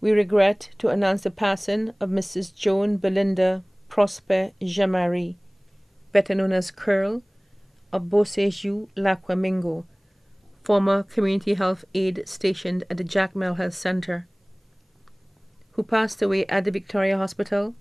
we regret to announce the passing of Mrs. Joan Belinda Prosper Jamari, better known as Curl, of Beausejour, Lac former community health aide stationed at the Jacmel Health Center, who passed away at the Victoria Hospital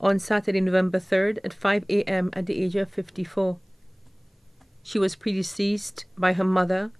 on Saturday, November 3rd at 5 a.m. at the age of 54. She was predeceased by her mother,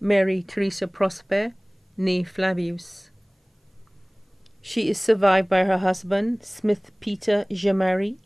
Mary Teresa Prosper, née Flavius. She is survived by her husband, Smith Peter Jamari,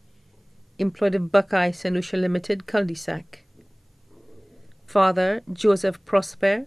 employed at Buckeye. Lucia Limited, cul-de-sac. Father, Joseph Prosper,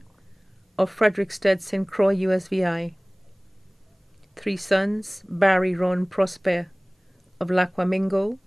of Frederiksted St. Croix USVI. Three sons, Barry Ron Prosper, of La Croix Maingot,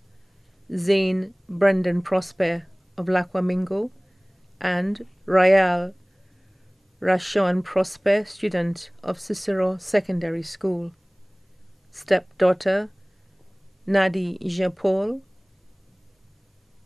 Zane Brendan Prosper, of La Croix Maingot, and Rayal Rashon Prosper, student of Cicero Secondary School stepdaughter Nadi Japol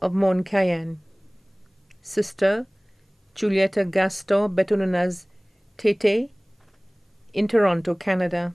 of Mont Cayenne, sister Julieta Gaston, better known as Tete, in Toronto, Canada,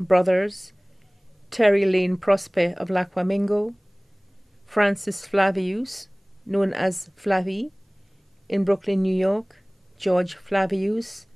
brothers Terry Lane Prosper of La Croix Maingot, Francis Flavius, known as Flavi, in Brooklyn, New York, George Flavius,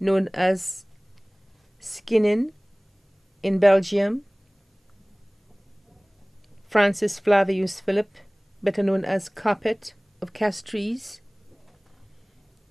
known as Skinin, in Belgium, Francis Flavius Philip, better known as Carpet of Castries,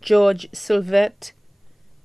George Sylvette,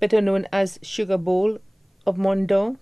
better known as Sugar Bowl of Mondo,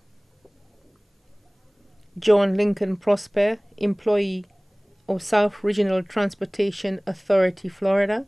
John Lincoln Prosper, employee of South Regional Transportation Authority, Florida,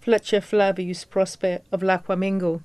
Fletcher Flavius Prosper of La Croix Maingot,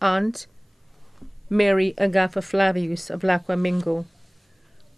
aunt Mary Agatha Flavius of La Croix Maingot,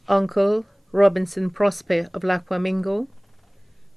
Uncle Robinson Prosper of La Croix Maingot,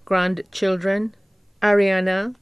grandchildren Ariana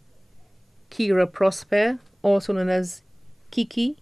Kira Prosper, also known as Kiki,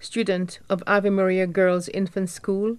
student of Ave Maria Girls Infant School,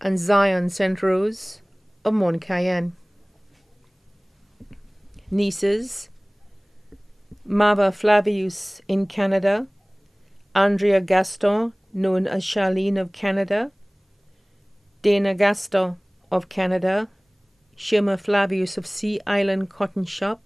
and Zion St. Rose of Mont Cayenne. Nieces Mava Flavius in Canada, Andrea Gaston, known as Charlene of Canada, Dana Gaston of Canada, Shema Flavius of Sea Island Cotton Shop,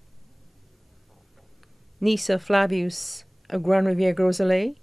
Nisa Flavius of Grand Riviere Groselet,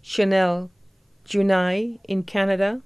Chanel Junai in Canada,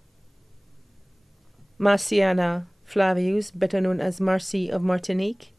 Marciana Flavius, better known as Marcy of Martinique,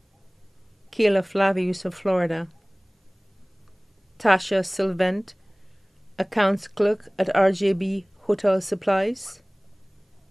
Kayla Flavius of Florida, Tasha Sylvent accounts clerk at RJB Hotel Supplies,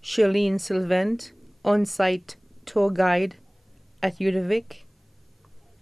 Charlene Sylvent, on-site tour guide at Udovik,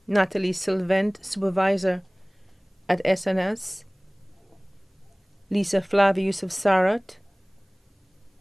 Natalie Sylvent, supervisor at SNS, Lisa Flavius of Sarat,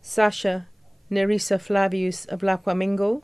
Sasha Nerissa Flavius of La Croix Maingot,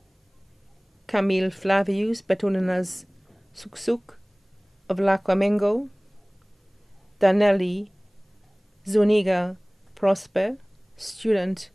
Camille Flavius, better Suksuk of La Croix Maingot, Danelli Zuniga Prosper, student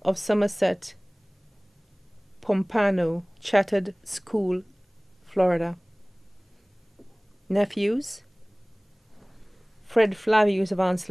of Somerset Pompano Chartered School, Florida. Nephews Fred Flavius of Anse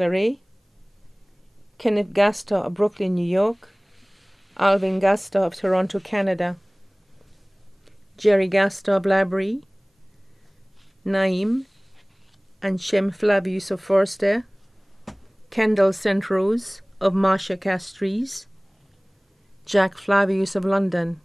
Kenneth Gaster of Brooklyn, New York, Alvin Gaster of Toronto, Canada, Jerry Gaster of Labrie, Naim and Shem Flavius of Forster, Kendall St. Rose of Marcia Castries, Jack Flavius of London,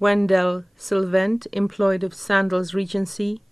Wendell Sylvent, employed of Sandals Regency,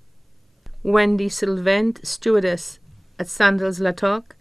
Wendy Sylvent, stewardess at Sandals Latoc,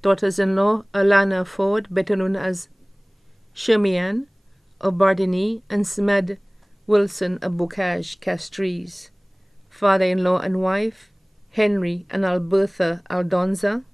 daughters-in-law Alana Ford, better known as Shemian of Bardini, and Smed Wilson of Bocage, Castries, father-in-law and wife Henry and Albertha Aldonza,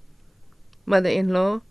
mother-in-law,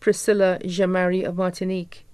Priscilla Jamari of Martinique,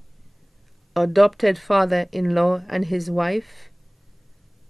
adopted father-in-law and his wife,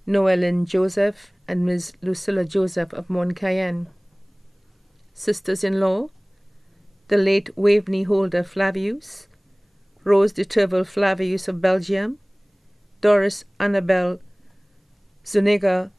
Noelin Joseph and Ms. Lucilla Joseph of Mont Cayenne, sisters-in-law, the late Waveney Holder Flavius, Rose de Turville Flavius of Belgium, Doris Annabelle Zuniga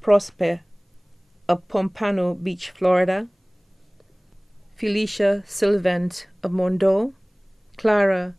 Prosper of Pompano Beach, Florida, Felicia Sylvent of Mondo, Clara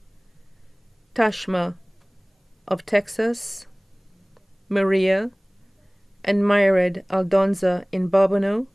Tashma of Texas, Maria and Myred Aldonza in Bobino,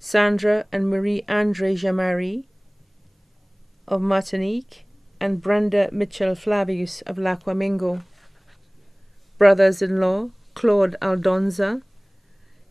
Sandra and Marie Andre Jamari of Martinique, and Brenda Mitchell Flavius of La Croix Maingot. Brothers in law Claude Aldonza,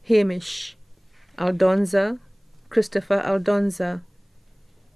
Hamish Aldonza, Christopher Aldonza,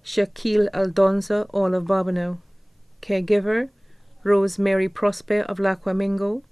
Shaquille Aldonza, all of Bobino. Caregiver Rosemary Prosper of La Laquamingo,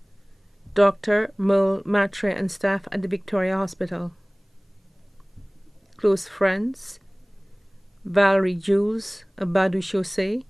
Dr. Merle Matre and staff at the Victoria Hospital. Close friends Valerie Jules of Badu Chaussee,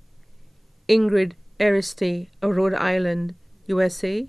Ingrid Ariste of Rhode Island, USA,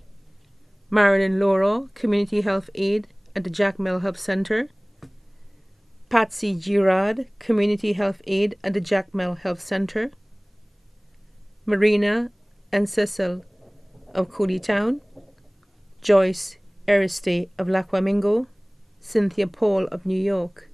Marilyn Laura, Community Health Aid at the Jacmel Health Center, Patsy Girard, Community Health Aid at the Jacmel Health Center, Marina and Cecil of Cooley Town, Joyce Ariste of La Croix Maingot, Cynthia Paul of New York,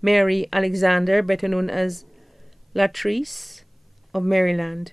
Mary Alexander, better known as Latrice of Maryland,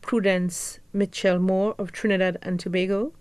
Prudence Mitchell Moore of Trinidad and Tobago,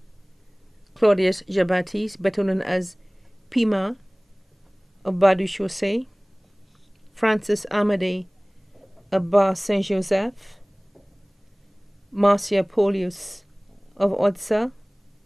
Claudius Jabatis, better known as Pima of Badu Chaussee, Francis Amade of Bar Saint Joseph, Marcia Polius of Odsan,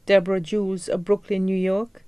Deborah Jules of Brooklyn, New York,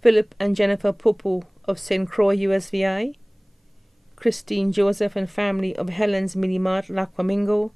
Philip and Jennifer Popo of St. Croix USVI, Christine Joseph and family of Helen's Minimart La Croix Maingot,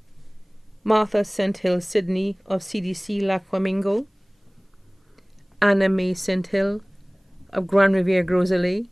Martha St. Hill Sydney of CDC La Croix Maingot, Anna May St. Hill of Grand Riviere Groseille,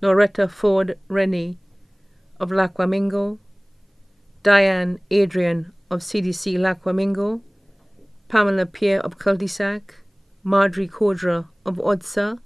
Loretta Ford Rennie of La Croix Maingot, Diane Adrian of CDC La Croix Maingot, Pamela Pierre of Cul-de-Sac, Marjorie Kodra of Odsan,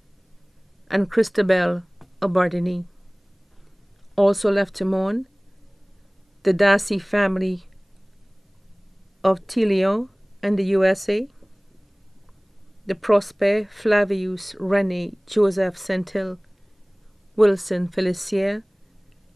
and Christabel of Bardini. Also left to mourn, the Darcy family of Tilio and the USA, the Prosper Flavius Rene Joseph Sentil, Wilson Felicier,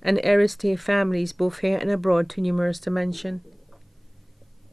and Ariste families both here and abroad too numerous to mention.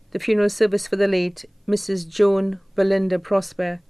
The funeral service for the late Mrs. Joan Belinda Prosper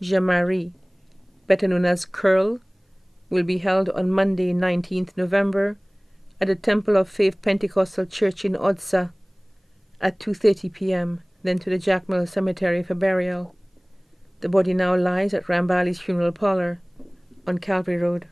Jamari better known as Curl, will be held on Monday, 19th November, at the Temple of Faith Pentecostal Church in Odsan at 2:30 p.m., then to the Jacmel Cemetery for burial. The body now lies at Rambali's funeral parlor on Calvary Road.